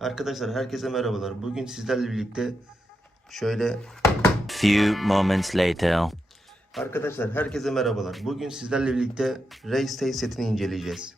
Arkadaşlar herkese merhabalar. Bugün sizlerle birlikte şöyle Few moments later. Arkadaşlar herkese merhabalar. Bugün sizlerle birlikte Race Day setini inceleyeceğiz.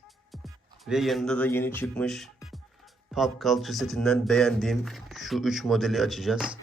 Ve yanında da yeni çıkmış Pop Culture setinden beğendiğim şu 3 modeli açacağız.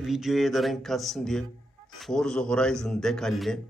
Videoya da renk katsın diye Forza Horizon dekalli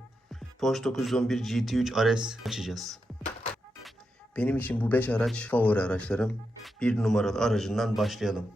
Porsche 911 GT3 RS açacağız. Benim için bu 5 araç favori araçlarım. Bir numaralı aracından başlayalım.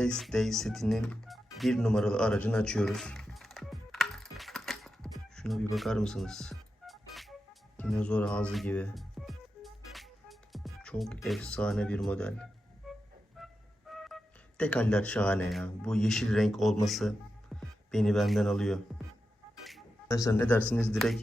Race Day setinin bir numaralı aracını açıyoruz. Şuna bir bakar mısınız? Dinozor ağzı gibi. Çok efsane bir model. Dekaller şahane ya. Bu yeşil renk olması beni benden alıyor. Arkadaşlar ne dersiniz direkt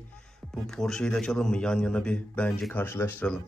bu Porsche'yi de açalım mı? Yan yana bir bence karşılaştıralım.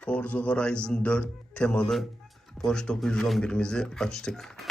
Forza Horizon 4 temalı Porsche 911'imizi açtık.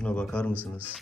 Şuna bakar mısınız?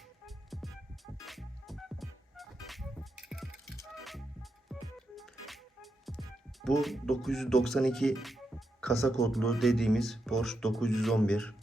Bu 992 kasa kodlu dediğimiz Porsche 911.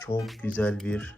Çok güzel bir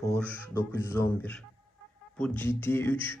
Porsche 911. Bu GT3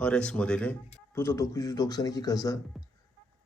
RS modeli. Bu da 992 kasa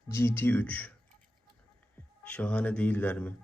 GT3. Şahane değiller mi?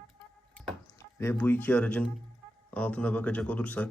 Ve bu iki aracın altına bakacak olursak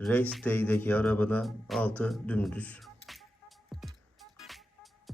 Race Day'deki arabada altı dümdüz.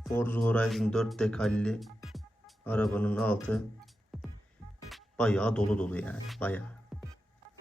Forza Horizon 4 dekalli arabanın altı bayağı dolu dolu yani bayağı.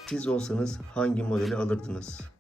Siz olsanız hangi modeli alırdınız?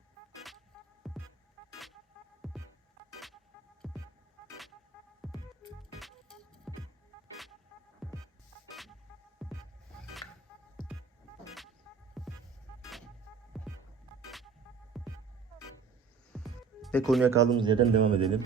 Ve konuya kaldığımız yerden devam edelim.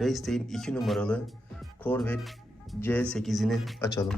Race Day'in 2 numaralı Corvette C8'ini açalım.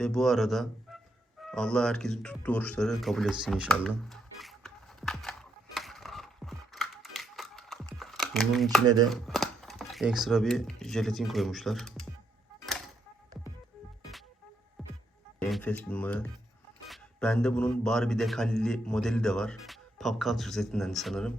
Ve bu arada Allah herkesin tuttuğu oruçları kabul etsin inşallah. Bunun içine de ekstra bir jelatin koymuşlar. Enfes bir model. Bende bunun Barbie dekalli modeli de var. Pop Culture setinden sanırım.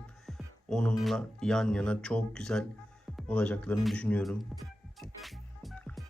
Onunla yan yana çok güzel olacaklarını düşünüyorum.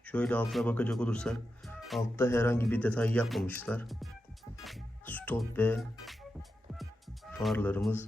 Şöyle altına bakacak olursak altta herhangi bir detay yapmamışlar. Stop ve farlarımız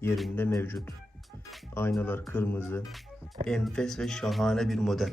yerinde mevcut. Aynalar kırmızı. Enfes ve şahane bir model.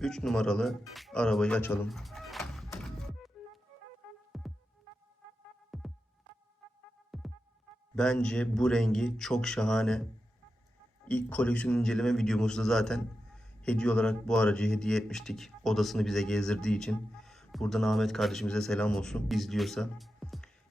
3 numaralı arabayı açalım. Bence bu rengi çok şahane. İlk koleksiyon inceleme videomuzda zaten hediye olarak bu aracı hediye etmiştik. Odasını bize gezdirdiği için. Buradan Ahmet kardeşimize selam olsun. İzliyorsa.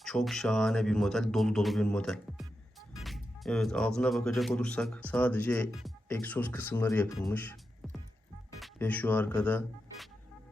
Çok şahane bir model. Dolu dolu bir model. Evet altına bakacak olursak sadece egzoz kısımları yapılmış. Ve şu arkada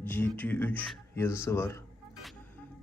GT3 yazısı var.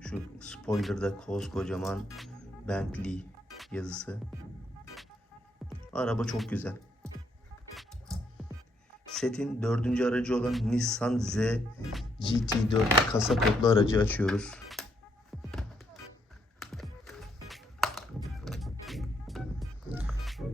Şu spoilerda koskocaman Bentley yazısı. Araba çok güzel. Setin dördüncü aracı olan Nissan Z GT4 kasa kodlu aracı açıyoruz.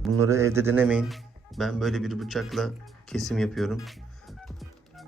Bunları evde denemeyin. Ben böyle bir bıçakla kesim yapıyorum.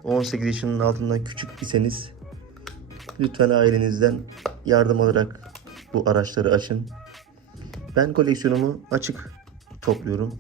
18 yaşının altından küçük iseniz lütfen ailenizden yardım alarak bu araçları açın. Ben koleksiyonumu açık topluyorum.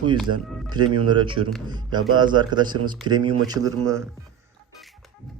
Bu yüzden premiumları açıyorum. Ya bazı arkadaşlarımız premium açılır mı?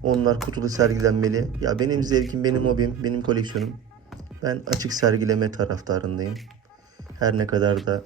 Onlar kutulu sergilenmeli. Ya benim zevkim, benim hobim, benim koleksiyonum. Ben açık sergileme taraftarındayım. Her ne kadar da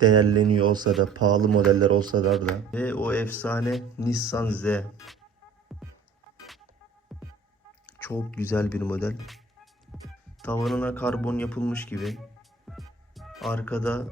değerleniyor olsa da pahalı modeller olsa da ve o efsane Nissan Z çok güzel bir model. Tavanına karbon yapılmış gibi. Arkada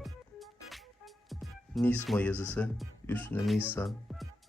Nismo yazısı. Üstünde Nissan,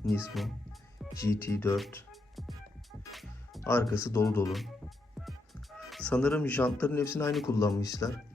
Nismo, GT4. Arkası dolu dolu. Sanırım jantların hepsini aynı kullanmışlar.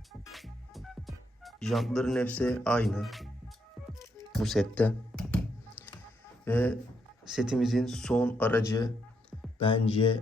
Jantların hepsi aynı. Bu sette. Ve setimizin son aracı bence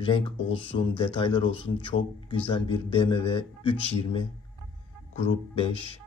renk olsun, detaylar olsun çok güzel bir BMW 320 Grup 5.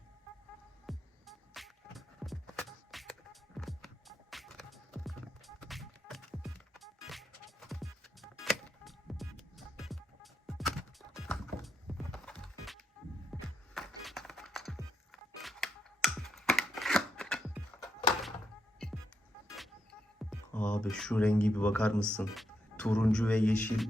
Abi şu rengi bir bakar mısın? Turuncu ve yeşil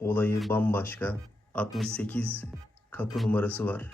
olayı bambaşka. 68 kapı numarası var.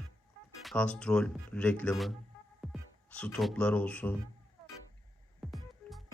Castrol reklamı. Stoplar olsun.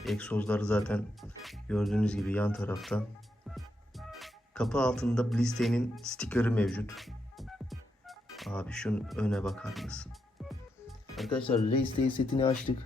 Egzozlar zaten gördüğünüz gibi yan tarafta. Kapı altında Blistein'in stikeri mevcut. Abi şunun öne bakar mısın? Arkadaşlar Race setini açtık.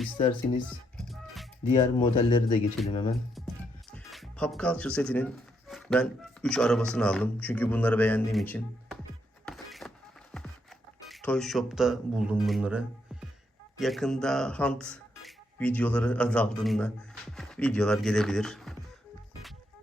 İsterseniz diğer modelleri de geçelim hemen. Pop Culture setinin ben 3 arabasını aldım. Çünkü bunları beğendiğim için. Toy Shop'ta buldum bunları. Yakında Hunt videoları adı altında videolar gelebilir.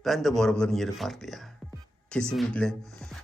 Ben de bu arabaların yeri farklı ya. Kesinlikle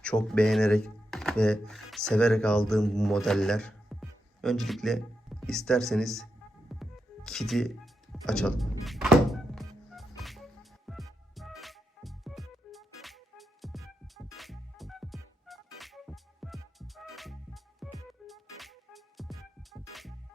çok beğenerek ve severek aldığım bu modeller. Öncelikle isterseniz kiti açalım.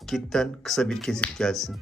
Kitten kısa bir kesit gelsin.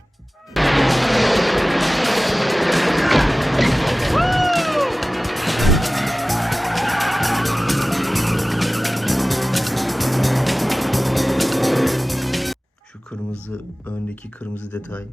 Şu kırmızı öndeki kırmızı detay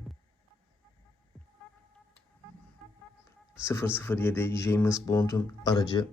007 James Bond'un aracı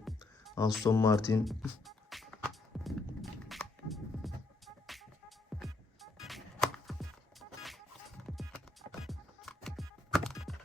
Aston Martin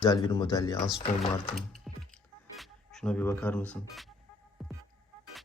Güzel bir model ya Aston Martin. Şuna bir bakar mısın?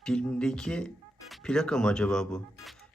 Filmdeki plaka mı acaba bu?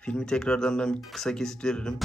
Filmi tekrardan ben kısa kesit veririm.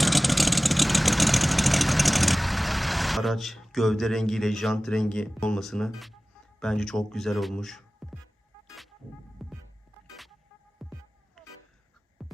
Araç gövde rengiyle jant rengi olmasını bence çok güzel olmuş.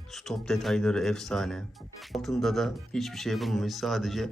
Stop detayları efsane. Altında da hiçbir şey yapılmamış. Sadece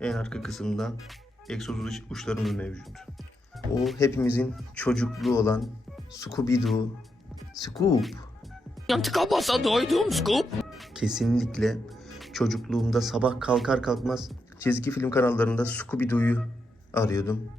en arka kısımda egzoz uç- uçlarımız mevcut. O hepimizin çocukluğu olan Scooby-Doo, Scoop. Tıka basa doydum Scoop. Kesinlikle çocukluğumda sabah kalkar kalkmaz çizgi film kanallarında Scooby-Doo'yu arıyordum.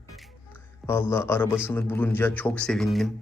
Valla arabasını bulunca çok sevindim.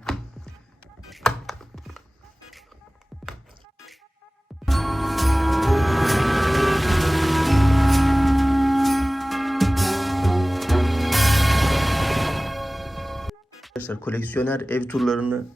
Arkadaşlar koleksiyoner ev turlarını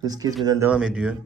hız kesmeden devam ediyor.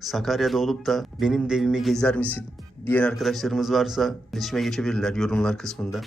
Sakarya'da olup da benim de evimi gezer misin diyen arkadaşlarımız varsa iletişime geçebilirler yorumlar kısmında.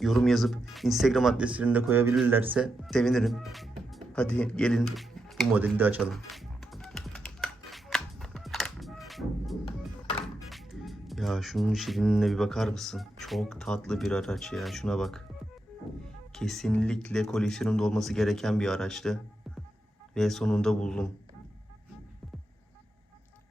Yorum yazıp Instagram adreslerini de koyabilirlerse sevinirim. Hadi gelin bu modeli de açalım. Ya şunun şirinliğine bir bakar mısın? Çok tatlı bir araç ya şuna bak. Kesinlikle koleksiyonumda olması gereken bir araçtı. Ve sonunda buldum.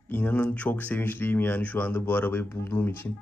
İnanın çok sevinçliyim yani şu anda bu arabayı bulduğum için.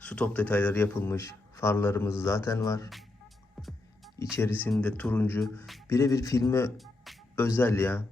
Stop detayları yapılmış. Farlarımız zaten var. İçerisinde turuncu. Birebir filme özel ya.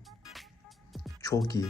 Çok iyi.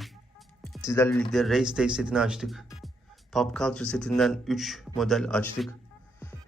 Sizlerle birlikte Race Day setini açtık. Pop Culture setinden 3 model açtık.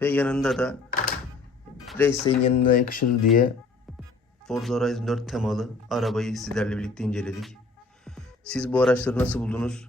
Ve yanında da Race Day'in yanına yakışır diye Forza Horizon 4 temalı arabayı sizlerle birlikte inceledik. Siz bu araçları nasıl buldunuz?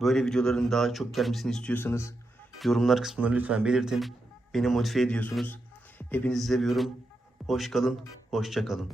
Böyle videoların daha çok gelmesini istiyorsanız yorumlar kısmına lütfen belirtin. Beni motive ediyorsunuz. Hepinizi seviyorum. Hoş kalın, hoşça kalın.